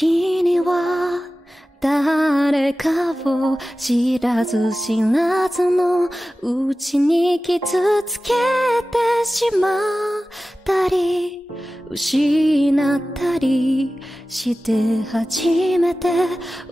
君は誰かを知らず知らずのうちに傷つけてしまったり失ったりして初めて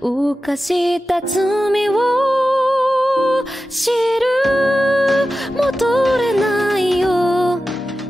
犯した罪を知る戻れないよ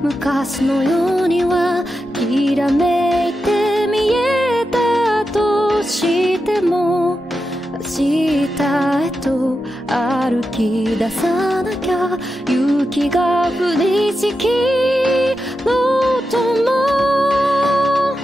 昔のよ歩き出さなきゃ雪が降りしきろうとも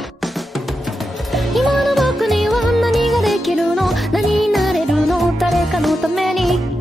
今の僕には何ができるの何になれるの誰かのために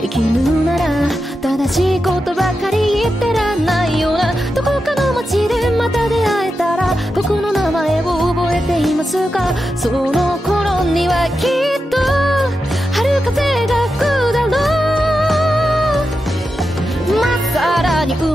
生きるなら正しいことばかり言ってらんないようなどこかの街でまた出会えたら僕の名前を覚えていますかその頃にはきっと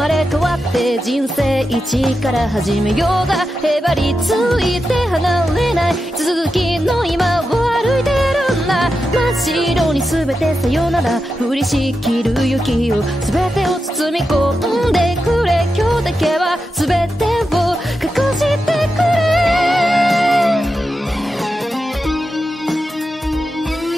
まれ変わって人生一から始めようがへばりついて離れない。続きの今を歩いてるんだ。真っ白に全てさよなら。降りしきる雪を全てを包み込んでくれ。今日だけは全て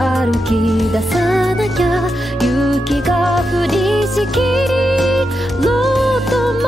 歩き出さなきゃ雪が降りしきろうとも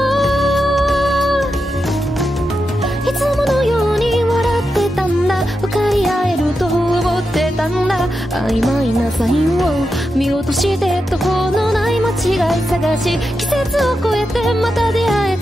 いつものように笑ってたんだ。分かり合えると思ってたんだ。曖昧なサインを見落として途方のない間違い探し季節を超えてまた出会えた。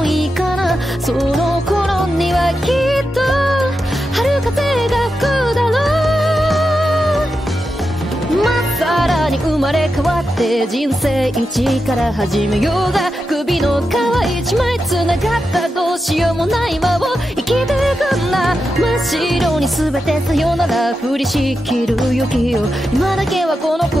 まれ変わって人生一から始めようが首の皮一枚繋がったどうしようもない輪を生きていくんだ真っ白に全てさよなら振りしきる雪を今だけはこの子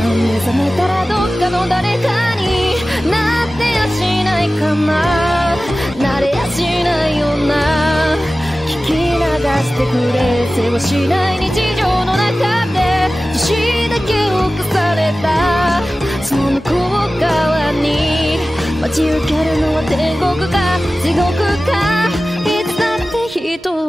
目覚めたらどっかの誰かになってやしないかななれやしないよな聞き流してくれ世話しない日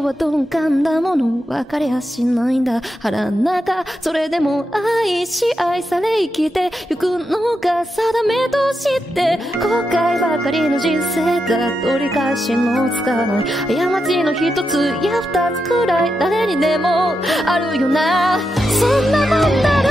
は鈍感だもの分かりやしないんだ。腹の中それでも愛し愛され生きてゆくのが定めとして後悔ばかりの人生が取り返しのつかない。過ちの一つや二つくらい誰にでもあるよな。そんなもんだろ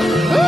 う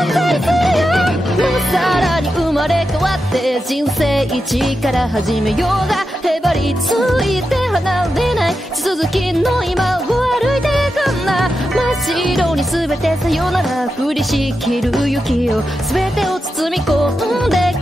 歌いするよ。もうさらに生まれ変わって人生一から始めようが。りついて離れない。地続きの今を歩いていくんだ真っ白に全てさよなら降りしきる雪を全てを包み込んで